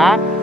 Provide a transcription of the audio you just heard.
khác